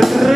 Rrrr.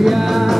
Yeah.